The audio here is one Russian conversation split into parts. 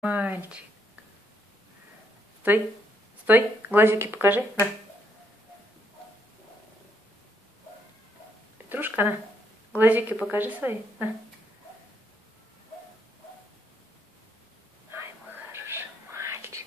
Мальчик. Стой, стой, глазики покажи. На. Петрушка, на. Глазики покажи свои. На. Ай, мой хороший мальчик.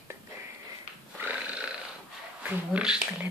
Ты мур, что ли,